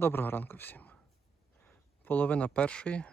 Доброго ранку всім. Половина першої,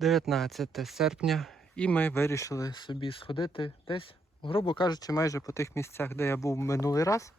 19 серпня, і ми вирішили собі сходити десь, грубо кажучи, майже по тих місцях, де я був минулий раз,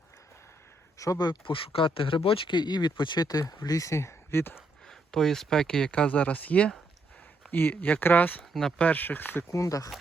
щоб пошукати грибочки і відпочити в лісі від тої спеки, яка зараз є. І якраз на перших секундах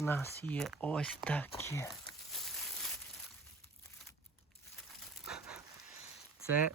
у нас є ось такі. Це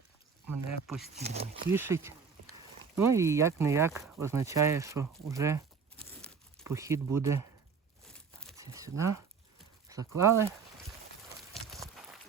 мене постійно тішить. Ну і як не як означає, що вже похід буде. Це сюди. Заклали.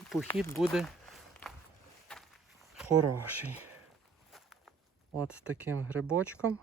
Похід буде хороший. От з таким грибочком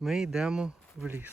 ми йдемо в ліс.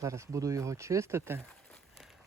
Зараз буду його чистити.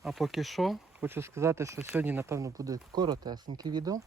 А поки що хочу сказати, що сьогодні, напевно, буде коротесеньке відео.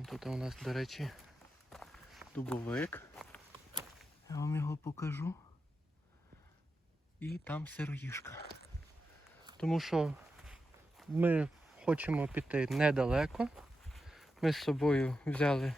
Ось тут у нас, до речі, дубовик. Я вам його покажу. І там сироїшка. Тому що ми хочемо піти недалеко. Ми з собою взяли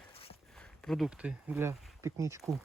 продукти для пікнічку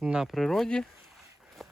на природі.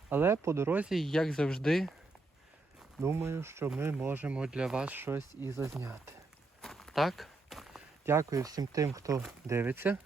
Але по дорозі, як завжди, думаю, що ми можемо для вас щось і зазняти. Так? Дякую всім тим, хто дивиться.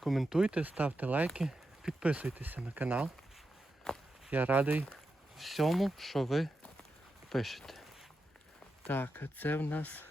Коментуйте, ставте лайки, підписуйтеся на канал. Я радий всьому, що ви пишете. Так, а це в нас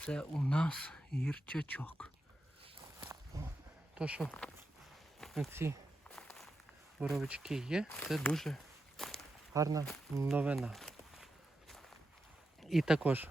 це у нас гірчачок. То, що на ці боровички є, це дуже гарна новина. І також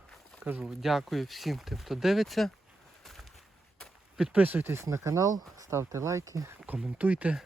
кажу дякую всім тим, хто дивиться. Підписуйтесь на канал, ставте лайки, коментуйте.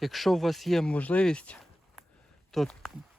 Якщо у вас є можливість, то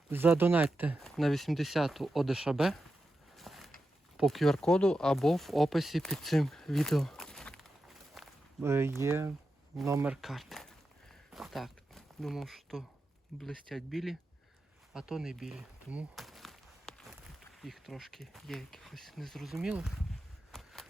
задонатьте на 80-ту ОДШБ по QR-коду або в описі під цим відео е, є номер карти. Так, думав, що блистять білі, а то не білі, тому їх трошки є якихось незрозумілих.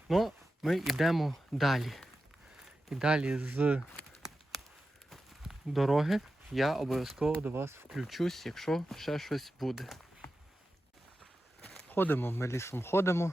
Ну, ми йдемо далі. І далі з дороги я обов'язково до вас включусь, якщо ще щось буде. Ходимо, ми лісом ходимо.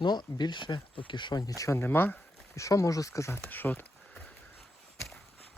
Ну, більше поки що нічого нема. І що можу сказати? Що от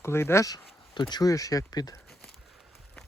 коли йдеш, то чуєш, як під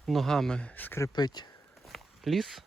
ногами скрипить ліс.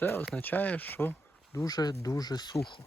Це означає, що дуже-дуже сухо.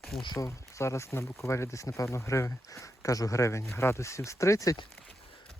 Тому що зараз на Буковелі десь, напевно, гривень, кажу гривень, градусів з 30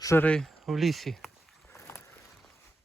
жари в лісі.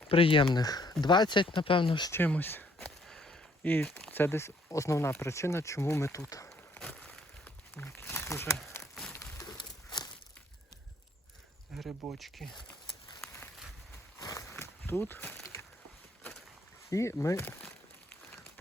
Приємних 20, напевно, з чимось. І це десь основна причина, чому ми тут. Якісь уже грибочки. Тут. І ми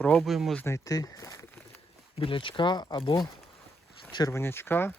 пробуємо знайти білячка або червонячка,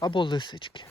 або лисички.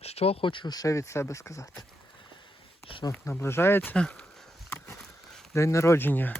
Що хочу ще від себе сказати? Що наближається день народження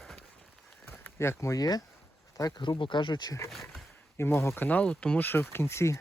як моє, так, грубо кажучи, і мого каналу, тому що в кінці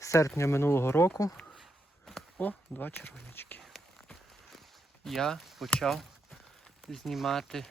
серпня минулого року о, два червонячки. Я почав знімати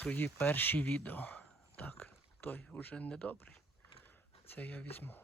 свої перші відео. Так, той вже недобрий. Це я візьму.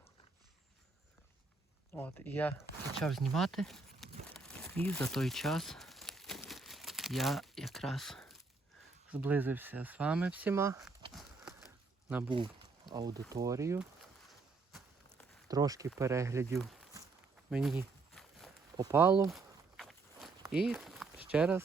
От, я почав знімати. І за той час я якраз зблизився з вами всіма. Набув аудиторію. Трошки переглядів мені попало. І ще раз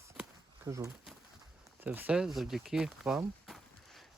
кажу, це все завдяки вам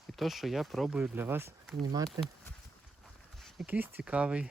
і то, що я пробую для вас знімати якийсь цікавий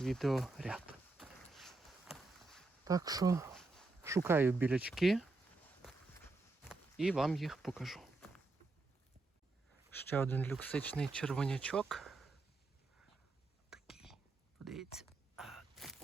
відеоряд. Так що шукаю білячки і вам їх покажу. Ще один люксичний червонячок. Такий, подивіться.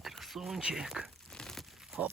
Красунчик. Хоп.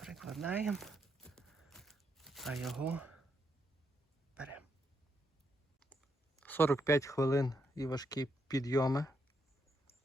Прикладаємо, а його беремо. 45 хвилин і важкі підйоми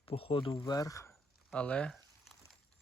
по ходу вверх, але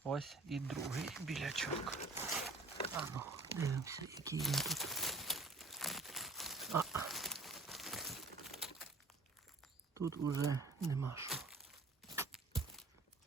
ось і другий білячок. А ну, дивимося, який він тут. А. Тут уже нема що.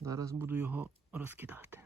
Зараз буду його розкидати.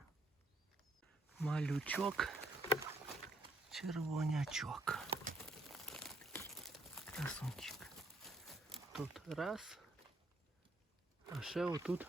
Малючок, червонячок. Красунчик. Тут раз. А ще отут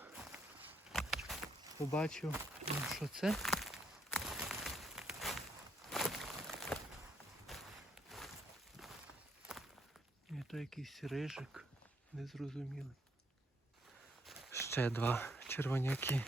побачив, що це. І то якийсь рижик незрозумілий. Ще два червоняки.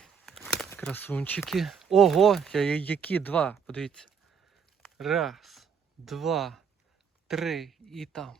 Красунчики. Ого! Які два? Подивіться. Раз, два, три і там.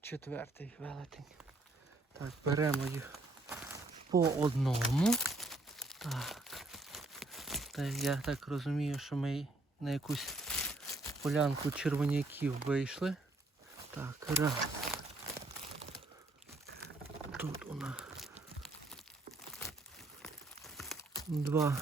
Четвертий велетень. Так, беремо їх по одному. Так. Та я так розумію, що ми на якусь полянку червоняків вийшли. Так, раз. Тут у нас два.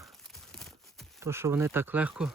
То, що вони так легко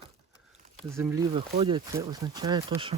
землі виходять, це означає то, що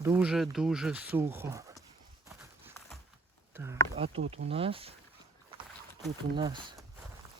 дуже-дуже сухо. Так, а тут у нас, тут у нас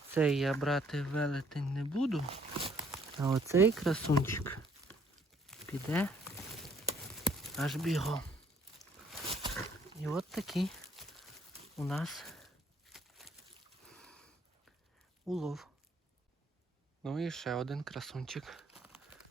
цей я брати велетень не буду, а оцей красунчик піде аж бігом. І от такий у нас улов. Ну і ще один красунчик.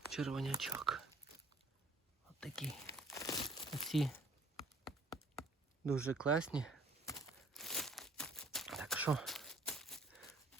Червонячок. От такий. Оці дуже класні. Так що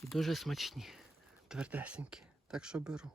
і дуже смачні, твердесенькі. Так що беру.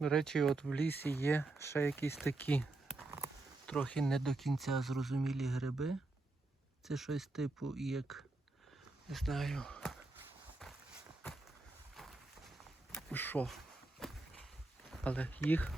До речі, от в лісі є ще якісь такі трохи не до кінця зрозумілі гриби. Це щось типу як, не знаю. Що? Але їх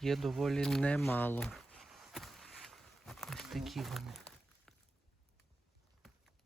є доволі немало. Ось такі вони.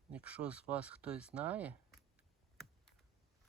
Якщо з вас хтось знає,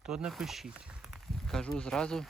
то напишіть. Кажу зразу,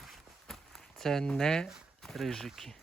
це не рижики.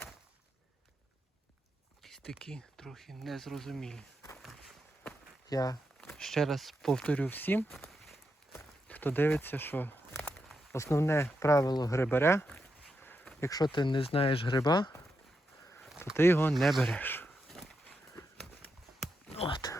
Якісь такі трохи незрозумілі. Я ще раз повторю всім, хто дивиться, що основне правило грибаря, якщо ти не знаєш гриба, то ти його не береш. От.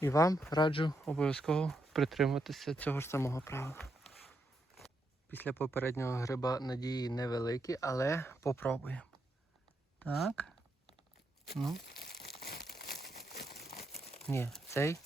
І вам раджу обов'язково притримуватися цього ж самого правила. Після попереднього гриба надії невеликі, але попробуємо. Так. Ну. Ні, цей.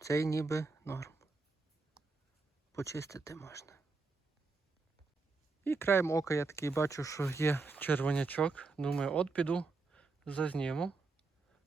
Цей ніби норм. Почистити можна. І краєм ока я такий бачу, що є червонячок. Думаю, от піду, зазніму,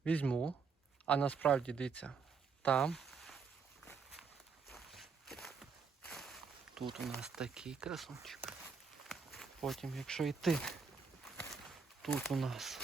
візьму. А насправді дивіться, там. Тут у нас такий красунчик. Потім, якщо йти, тут у нас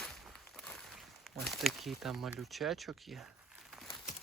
ось такий там малючечок є.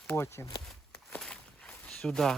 Потім сюди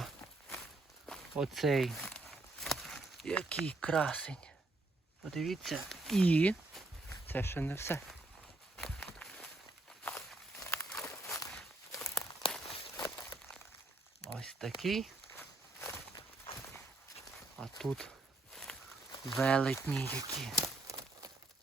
оцей який красень. Подивіться. І це ще не все. Ось такий. А тут велетні які.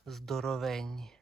Здоровенні.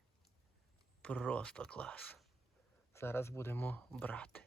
Просто клас. Зараз будемо брати.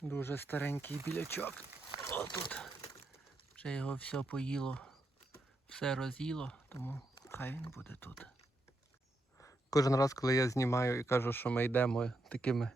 Дуже старенький білячок. Отут. Вже його все поїло, все роз'їло, тому хай він буде тут. Кожен раз, коли я знімаю і кажу, що ми йдемо такими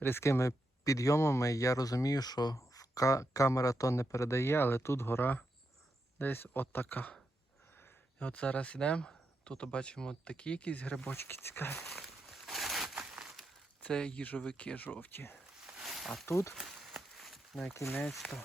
різкими підйомами, я розумію, що камера то не передає, але тут гора десь от така. І от зараз йдемо, тут бачимо такі якісь грибочки цікаві. Це їжовики жовті. А тут на кінець то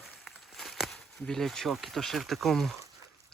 білячок. І то ще в такому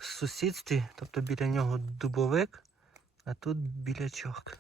сусідстві, тобто біля нього дубовик, а тут білячок.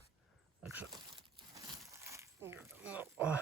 Так що О,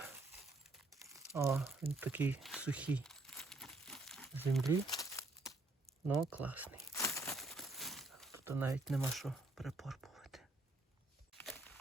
О він такий сухий землі. Ну, класний. Тут навіть нема що припорпувати.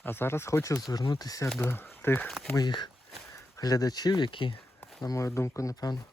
А зараз хочу звернутися до тих моїх глядачів, які, на мою думку, напевно,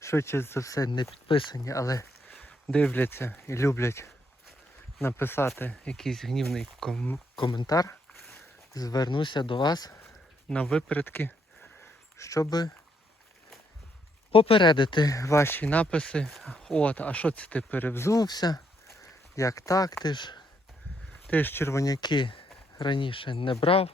швидше за все не підписані, але дивляться і люблять написати якийсь гнівний ком- коментар. Звернуся до вас на випередки, щоб попередити ваші написи. От, а що це ти перевзувся? Як так? Ти ж, ти ж червоняки раніше не брав,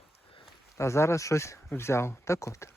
а зараз щось взяв. Так от,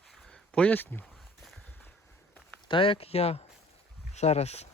поясню. Так як я зараз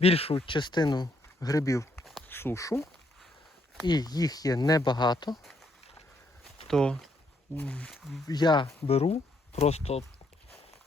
більшу частину грибів сушу, і їх є небагато, то я беру просто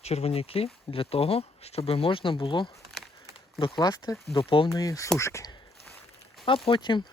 червоняки для того, щоб можна було докласти до повної сушки. А потім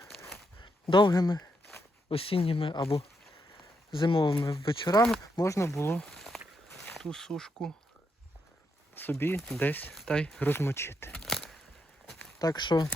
довгими осінніми або зимовими вечорами можна було ту сушку собі десь та й розмочити. Так що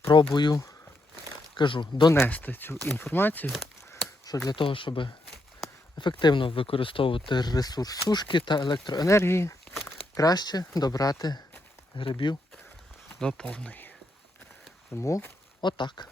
пробую, кажу, донести цю інформацію, що для того, щоб ефективно використовувати ресурс сушки та електроенергії, краще добрати грибів до повної. Тому отак.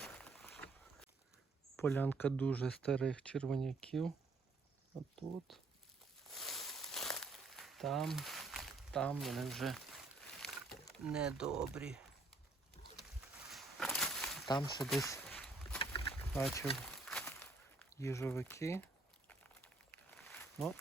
Полянка дуже старих червоняків. Отут. Там, там вони вже недобрі. Там ще десь бачив їжовики. Ну,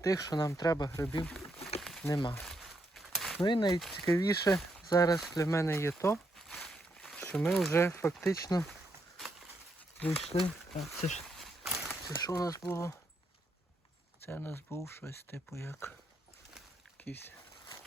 тих, що нам треба, грибів нема. Ну і найцікавіше зараз для мене є то, що ми вже фактично вийшли. А це ж це що у нас було? Це у нас був щось типу як якийсь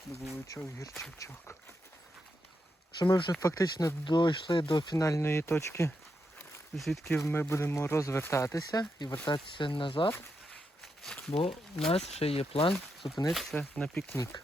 дубовичок, гірчичок. Що ми вже фактично дійшли до фінальної точки, звідки ми будемо розвертатися і вертатися назад. Бо у нас ще є план зупинитися на пікнік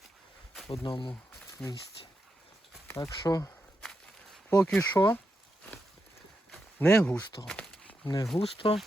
в одному місці. Так що поки що не густо. Не густо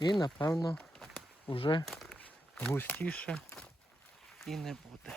і напевно вже густіше і не буде.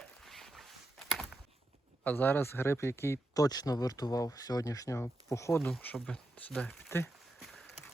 А зараз гриб, який точно вартував сьогоднішнього походу, щоб сюди піти.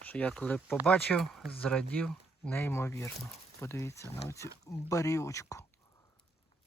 Що я коли побачив, зрадів неймовірно. Подивіться на цю барівочку.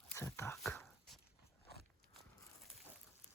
Це так.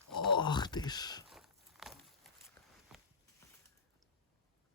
Ох ти ж.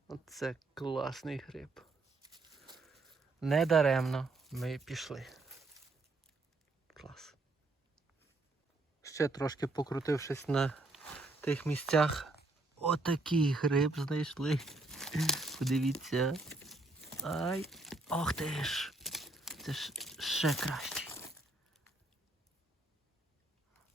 Оце класний гриб. Недаремно ми пішли. Клас. Ще трошки покрутившись на тих місцях. Отакий гриб знайшли. Подивіться. Ай, ох ти ж. Це ж ще кращий.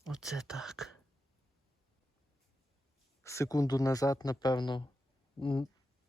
Оце так. Секунду назад, напевно,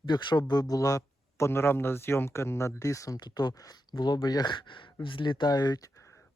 якщо б була панорамна зйомка над лісом, то то було б як взлітають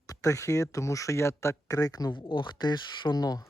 птахи, тому що я так крикнув, ох ти ж шоно.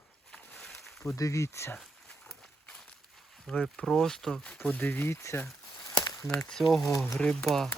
Подивіться. Ви просто подивіться на цього гриба.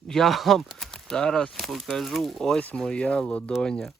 Я вам зараз покажу ось моя ладоня.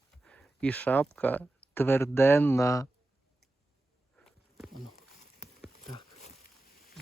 І шапка тверденна. Так,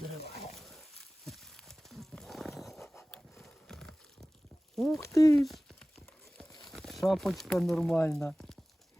зриваємо. Ух ти ж! Шапочка нормальна.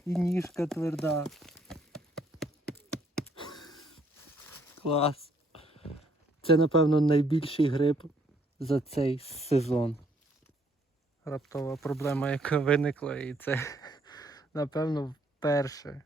І ніжка тверда. Клас. Це, напевно, найбільший гриб за цей сезон. Раптова проблема, яка виникла, і це, напевно, вперше,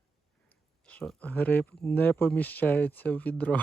що гриб не поміщається в відро.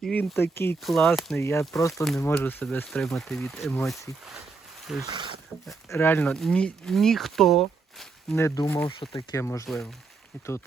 І він такий класний, я просто не можу себе стримати від емоцій. Реально, ні, ніхто не думав, що таке можливо. І тут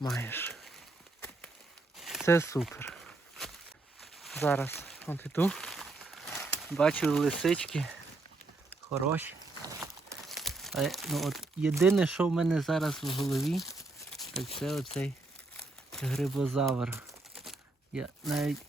маєш. це супер. Зараз от іду. Бачу лисички. Хороші. Але ну, от, єдине, що в мене зараз в голові, так це оцей грибозавр. Я навіть.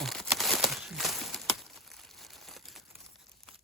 О,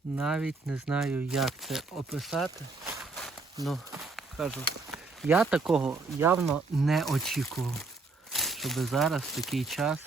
навіть не знаю, як це описати. Ну, кажу, я такого явно не очікував, щоб зараз в такий час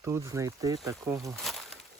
тут знайти такого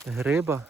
гриба.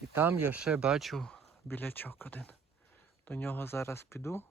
І там я ще бачу білячок один. До нього зараз піду.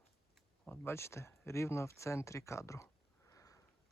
От бачите, рівно в центрі кадру.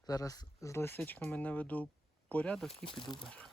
Зараз з лисичками наведу порядок і піду вверх.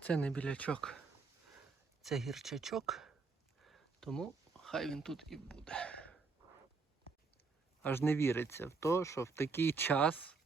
Це не білячок, це гірчачок, тому хай він тут і буде. Аж не віриться в те, що в такий час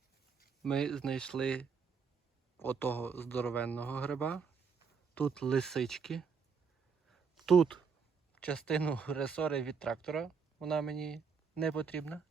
ми знайшли отого здоровенного гриба. Тут лисички. Тут частину ресори від трактора. Вона мені не потрібна.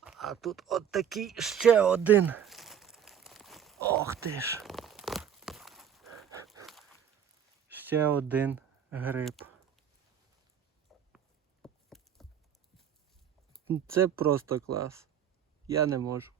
А тут от такий ще один. Ох ти ж. Ще один гриб. Це просто клас. Я не можу.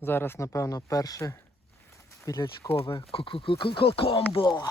Зараз, напевно, перше білячкове комбо.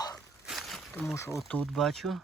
Тому що отут бачу.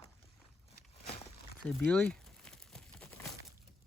Це білий.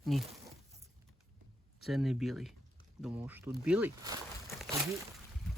Ні. Це не білий. Думав, що тут білий. Тоді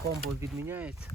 комбо відміняється.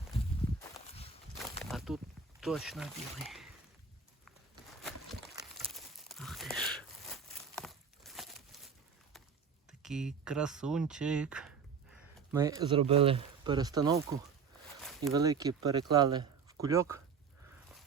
А тут точно білий. Ах ти ж. Такий красунчик. Ми зробили перестановку і великі переклали в кульок,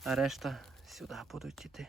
а решта сюди будуть йти.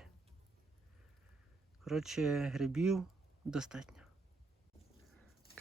Коротше, грибів достатньо.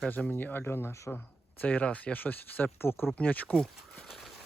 Каже мені Альона, що цей раз я щось все по крупнячку.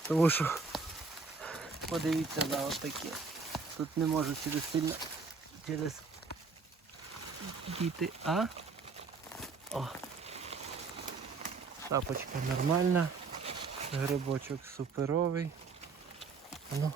Тому що подивіться на отаке. Тут не можу через сильно через діти, а? О! Шапочка нормальна, грибочок суперовий. Ну,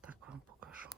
так вам покажу.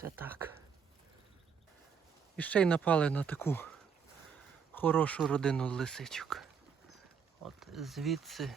Це так. І ще й напали на таку хорошу родину лисичок. От звідси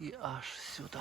і аж сюди.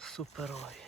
Суперові.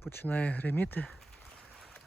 Починає гриміти.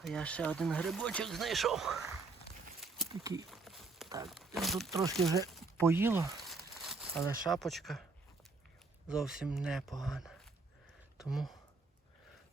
А я ще один грибочок знайшов. Такий. Так, тут трошки вже поїло, але шапочка зовсім непогана. Тому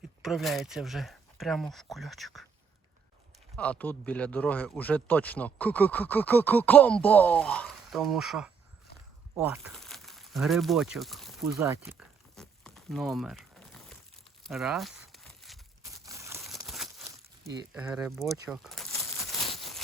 відправляється вже прямо в кульочок. А тут біля дороги уже точно комбо! Тому що от грибочок, пузатик номер раз. І грибочок,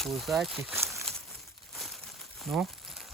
пузатик. Ну,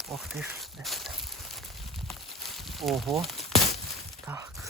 ох ти ж, де ти там? Ого. Так.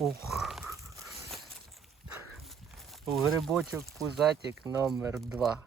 Ох. Грибочок пузатик номер два.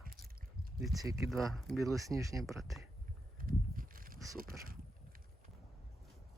Дивіться, які два білосніжні брати. Супер.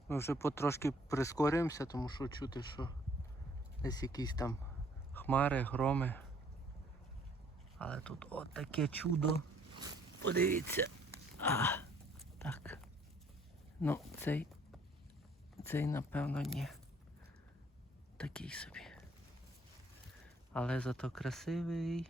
Ми вже потрошки прискорюємося, тому що чути, що десь якісь там хмари, громи. Але тут от таке чудо. Подивіться. А, так. Ну, цей. Цей, напевно, ні. Такий собі. Але зато красивий.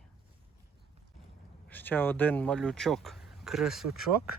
Ще один малючок кресучок.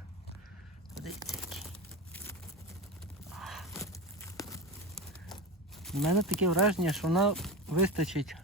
Подивіться який. У мене таке враження, що вона вистачить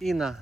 і на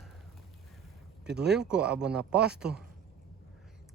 підливку або на пасту.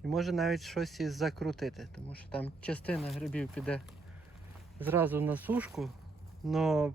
І може навіть щось і закрутити, тому що там частина грибів піде зразу на сушку, але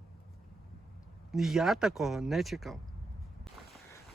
я такого не чекав.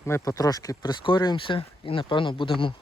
Ми потрошки прискорюємося і напевно будемо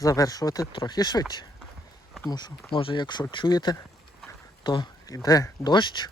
завершувати трохи швидше. Тому що, може, якщо чуєте, то йде дощ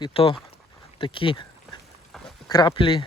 і то такі краплі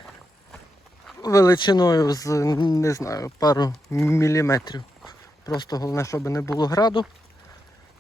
величиною з не знаю, пару міліметрів. Просто головне, щоб не було граду.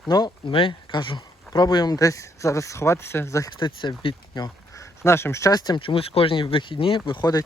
Ну, ми кажу, пробуємо десь зараз сховатися, захиститися від нього. З нашим щастям, чомусь кожні вихідні виходить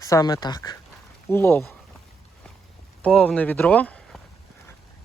саме так. Улов. Повне відро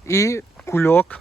і кульок,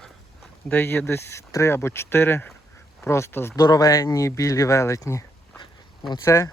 де є десь 3 або 4 просто здоровенні білі велетні. Оце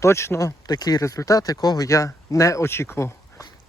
точно такий результат, якого я не очікував.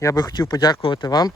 Я би хотів подякувати вам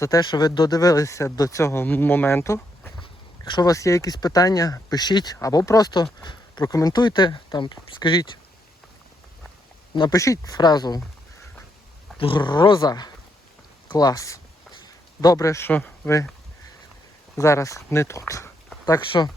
за те, що ви додивилися до цього моменту. Якщо у вас є якісь питання, пишіть або просто прокоментуйте, там скажіть, напишіть фразу Гроза. Клас. Добре, що ви зараз не тут. Так що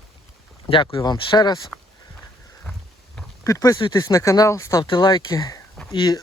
дякую вам ще раз. Підписуйтесь на канал, ставте лайки і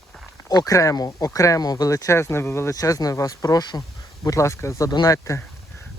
окремо, окремо, величезне, величезне вас прошу. Будь ласка, задонатьте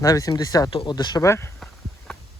на 80 ОДШБ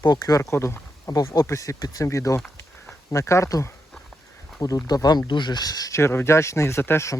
по QR-коду або в описі під цим відео на карту. Буду вам дуже щиро вдячний за те, що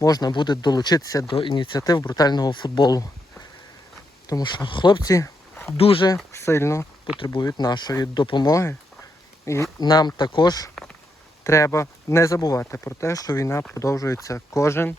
можна буде долучитися до ініціатив брутального футболу. Тому що хлопці дуже сильно потребують нашої допомоги. І нам також треба не забувати про те, що війна продовжується кожен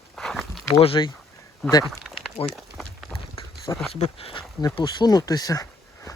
божий день. Ой, зараз би не посунутися.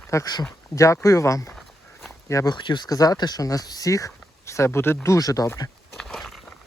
Так що дякую вам. Я би хотів сказати, що у нас всіх все буде дуже добре.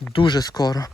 Дуже скоро.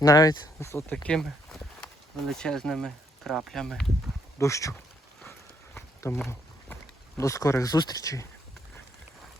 Навіть з отакими величезними краплями дощу. Тому до скорих зустрічей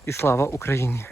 і слава Україні!